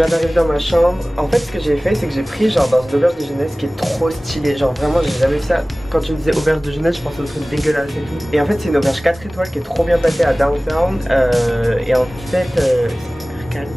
Je viens d'arriver dans ma chambre. En fait, ce que j'ai fait, c'est que j'ai pris genre dans une auberge de jeunesse qui est trop stylée. Genre vraiment, j'ai jamais vu ça. Quand tu me disais auberge de jeunesse, je pensais au truc dégueulasse et tout. Et en fait, c'est une auberge 4 étoiles qui est trop bien placée à downtown. Euh, et en fait, euh, c'est hyper calme.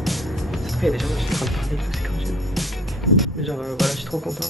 Surtout, il y a des gens qui sont en train de parler et tout, c'est comme Mais genre, euh, voilà, je suis trop content.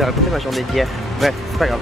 Vous ai raconté ma journée d'hier Bref, c'est pas grave.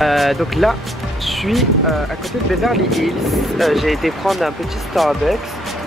Euh, donc là, je suis euh, à côté de Beverly Hills. Euh, J'ai été prendre un petit Starbucks.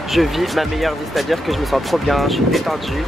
Je vis ma meilleure vie, c'est-à-dire que je me sens trop bien, je suis détendu.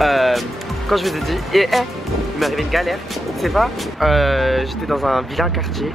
Euh, quand je vous ai dit, et eh, il m'est arrivé une galère, c'est pas J'étais dans un vilain quartier,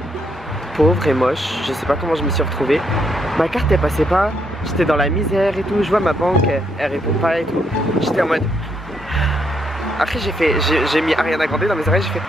pauvre et moche, je sais pas comment je me suis retrouvée. Ma carte elle passait pas, j'étais dans la misère et tout, je vois ma banque, elle répond pas et tout. J'étais en mode, après j'ai fait, j'ai- mis Ariana Grande dans mes oreilles, j'ai fait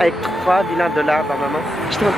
avec trois vilains dollars dans ma main. J'étais en.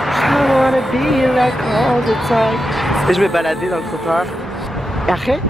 Et je me baladais dans le trottoir. Et après,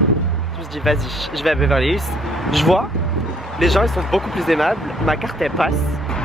je me suis dit vas-y, je vais à Beverly Hills. Je vois, les gens ils sont beaucoup plus aimables, ma carte elle passe.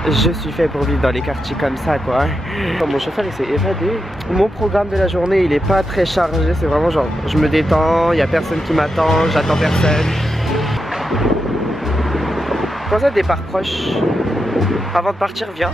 Je suis fait pour vivre dans les quartiers comme ça quoi. Mon chauffeur il s'est évadé. Mon programme de la journée il est pas très chargé, c'est vraiment genre je me détends, il y a personne qui m'attend, j'attends personne. Ça départ proche, avant de partir, viens.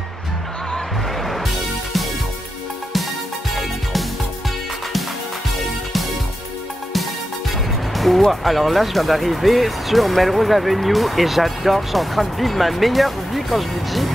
Ouah, alors là je viens d'arriver sur Melrose Avenue et j'adore, je suis en train de vivre ma meilleure vie quand je vous dis.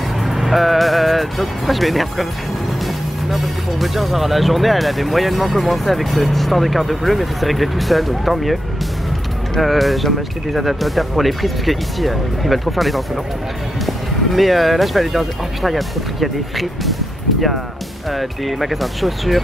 Euh, donc pourquoi je m'énerve comme ça? Non parce que pour vous dire, genre la journée elle avait moyennement commencé avec cette histoire de carte bleue mais ça s'est réglé tout seul donc tant mieux. Euh, de m'acheter des adaptateurs pour les prises parce que ici euh, ils veulent trop faire les insolents. Mais euh, là je vais aller dans... Oh putain il y a trop de trucs, il y a des frites, il y a euh, des magasins de chaussures,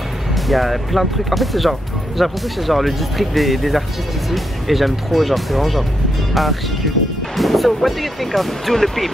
il y a plein de trucs. En fait c'est genre, j'ai l'impression que c'est genre le district des, des artistes ici et j'aime trop, genre c'est vraiment genre archi cool. So what do you think of Dula Peep?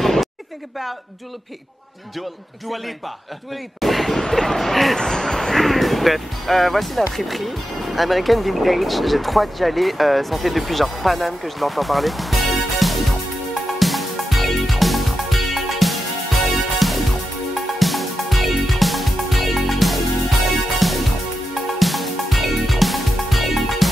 think about Dula Peep? Dua, Dua Lipa. Dua Lipa. Bref, euh, voici la friperie American Vintage. J'ai trop hâte d'y aller. Euh, ça fait depuis genre Paname que je l'entends parler.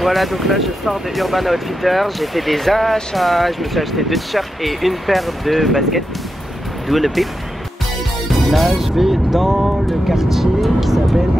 Voilà, donc là je sors de Urban Outfitters. J'ai fait des achats. Je me suis acheté deux t-shirts et une paire de baskets. D'où le pip. Là, je vais dans le quartier qui s'appelle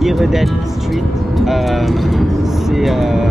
Iredale Street. Euh, c'est euh,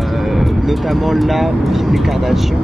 notamment là où vivent les Kardashians.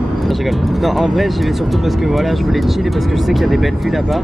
Non, en vrai, j'y vais surtout parce que voilà, je voulais chiller parce que je sais qu'il y a des belles vues là-bas.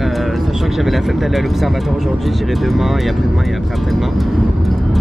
Euh, sachant que j'avais la flemme d'aller à l'observatoire aujourd'hui, j'irai demain et après-demain et après-après-demain.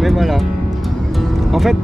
Mais voilà. En fait,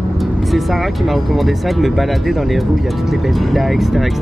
c'est Sarah qui m'a recommandé ça, de me balader dans les rues, il y a toutes les belles villas, etc. etc.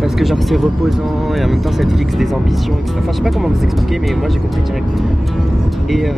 Parce que genre c'est reposant et en même temps ça fixe des ambitions, etc. Enfin je sais pas comment vous expliquer mais moi j'ai compris direct. Et euh,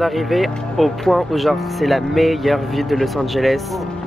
d'arriver au point où genre c'est la meilleure ville de Los Angeles.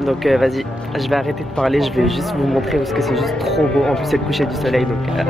Donc euh, vas-y, je vais arrêter de parler, je vais juste vous montrer parce que c'est juste trop beau. En plus c'est le coucher du soleil donc. euh,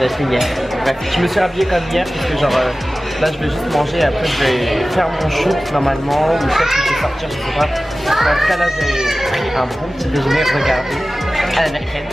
j'ai acheté hier. Bref, je me suis habillé comme hier puisque genre euh, là je vais juste manger et après je vais faire mon shoot normalement ou peut-être que je vais sortir, je sais pas. En tout cas là j'ai pris un bon petit déjeuner, regardez, à l'américaine.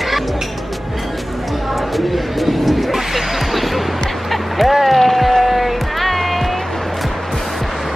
Hey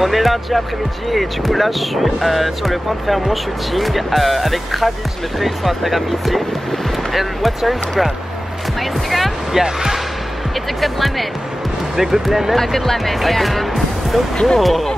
On est lundi après-midi et du coup là je suis euh, sur le point de faire mon shooting euh, avec Travis, je mettrai sur Instagram ici. And what's your Instagram? My Instagram? Yeah, It's a good lemon. the good lemon? A good lemon, A yeah. good lemon. So cool.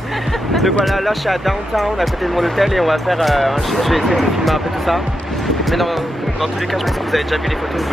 Donc voilà, là je suis à downtown à côté de mon hôtel et on va faire euh, un shoot. Je vais essayer de filmer un peu tout ça. Mais dans, dans tous les cas, je pense que vous avez déjà vu les photos.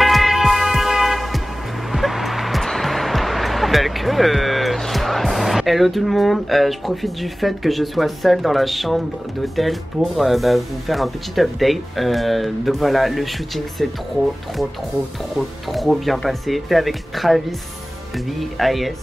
Belle queue Hello tout le monde, Euh, je profite du fait que je sois seule dans la chambre d'hôtel pour euh, bah, vous faire un petit update. Euh, donc voilà, le shooting s'est trop trop trop trop trop bien passé. C'était avec Travis VIS.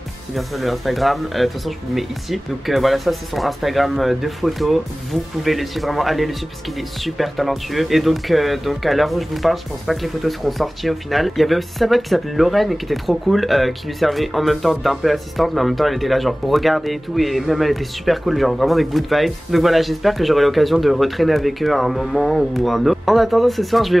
Bien sûr le Instagram. Euh, De toute façon, je vous le mets ici. Donc euh, voilà, ça c'est son Instagram euh, de photos. Vous pouvez le suivre, vraiment allez le suivre parce qu'il est super talentueux. Et donc, donc à l'heure où je vous parle, je pense pas que les photos seront sorties au final. Il y avait aussi sa pote qui s'appelle Lorraine et qui était trop cool, qui lui servait en même temps d'un peu assistante, mais en même temps elle était là genre pour regarder et tout. Et même elle était super cool, genre vraiment des good vibes. Donc voilà, j'espère que j'aurai l'occasion de retraîner avec eux à un moment ou un autre. En attendant, ce soir, je vais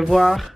voir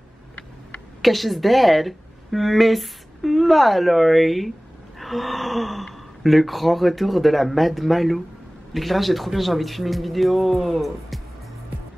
Cash is Dead, Miss Mallory. Le grand retour de la Mad Malo. L'éclairage est trop bien, j'ai envie de filmer une vidéo.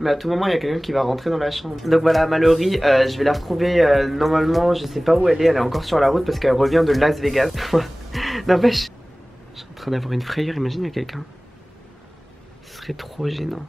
Mais à tout moment, il y a quelqu'un qui va rentrer dans la chambre. Donc voilà, Mallory, euh, je vais la retrouver euh, normalement. Je sais pas où elle est, elle est encore sur la route parce qu'elle revient de Las Vegas. N'empêche, je suis en train d'avoir une frayeur. Imagine, il y a quelqu'un. Ce serait trop gênant.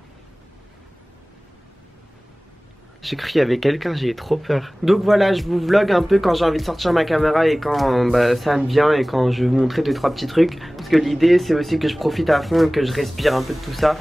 J'ai cru qu'il y avait quelqu'un, j'ai trop peur. Donc voilà, je vous vlog un peu quand j'ai envie de sortir ma caméra et quand bah, ça me vient et quand je vais vous montrer deux trois petits trucs. Parce que l'idée c'est aussi que je profite à fond et que je respire un peu de tout ça.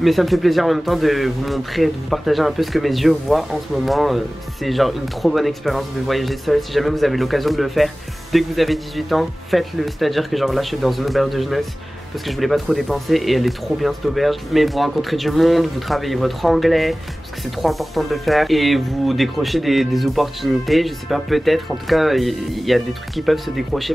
Mais ça me fait plaisir en même temps de vous montrer, de vous partager un peu ce que mes yeux voient en ce moment. Euh, C'est genre une trop bonne expérience de voyager seul. Si jamais vous avez l'occasion de le faire dès que vous avez 18 ans, faites-le. C'est-à-dire que genre là je suis dans une auberge de jeunesse parce que je voulais pas trop dépenser et elle est trop bien cette auberge. Mais vous rencontrez du monde, vous travaillez votre anglais parce que c'est trop important de le faire et vous décrochez des, opportunités. Je sais pas, peut-être. En tout cas, il y, a des trucs qui peuvent se décrocher.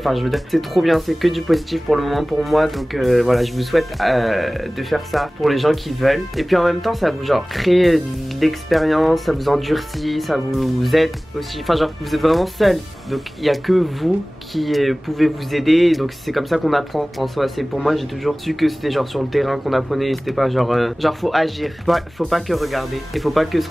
Enfin, je veux dire, c'est trop bien, c'est que du positif pour le moment pour moi. Donc euh, voilà, je vous souhaite euh, de faire ça pour les gens qui veulent. Et puis en même temps, ça vous genre crée l'expérience, ça vous endurcit, ça vous aide aussi. Enfin, genre, vous êtes vraiment seul. Donc il y a que vous qui euh, pouvez vous aider. Donc c'est comme ça qu'on apprend en soi. C'est pour moi, j'ai toujours su que c'était genre sur le terrain qu'on apprenait. C'était pas genre, euh, genre faut agir. Faut pas, que regarder. Et faut pas que se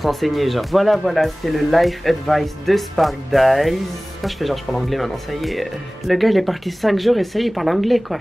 renseigner, genre. Voilà, voilà, c'était le life advice de Spark Dice. Moi, je fais genre, je parle anglais maintenant? Ça y est. Le gars, il est parti 5 jours et ça y est, il parle anglais, quoi.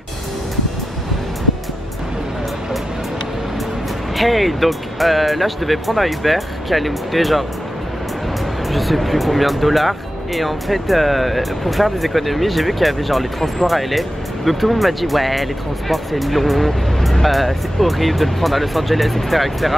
Hey, donc euh, là, je devais prendre un Uber qui allait me coûter genre, je sais plus combien de dollars. Et en fait, euh, pour faire des économies, j'ai vu qu'il y avait genre les transports à LA. Donc tout le monde m'a dit ouais, les transports c'est long, euh, c'est horrible de le prendre à Los Angeles, etc., etc.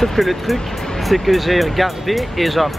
Sauf que le truc, c'est que j'ai regardé et genre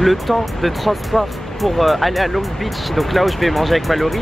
le temps de transport pour euh, aller à Long Beach, donc là où je vais manger avec Mallory,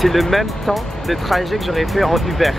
c'est le même temps de trajet que j'aurais fait en Uber.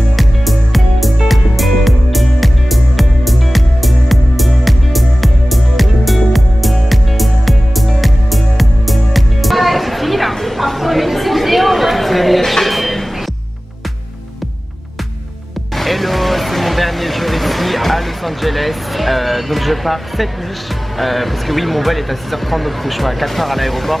Pars cette nuit euh, parce que oui, mon vol est à 6h30 donc je sois à 4h à l'aéroport.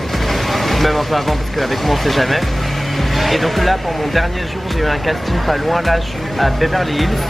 Même un peu avant parce qu'avec moi on sait jamais. Et donc là, pour mon dernier jour, j'ai eu un casting pas loin. Là, je suis à Beverly Hills.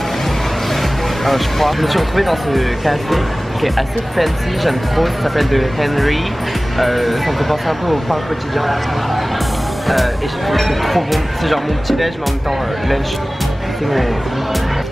Euh, je crois. Je me suis retrouvé dans ce café qui est assez fancy, j'aime trop. Ça s'appelle The Henry. Euh, ça me fait penser un peu au pain quotidien. Euh, et trouve que c'est trop bon. C'est genre mon petit déj mais en même temps lunch.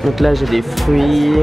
Donc là j'ai des fruits,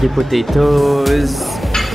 des potatoes,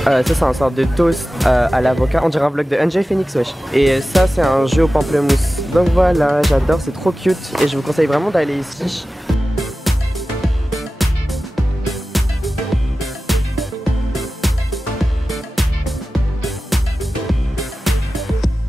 Euh, ça c'est un sorte de toast euh, à l'avocat. On dirait un vlog de NJ Phoenix wesh. Et ça c'est un jeu au pamplemousse. Donc voilà, j'adore, c'est trop cute et je vous conseille vraiment d'aller ici.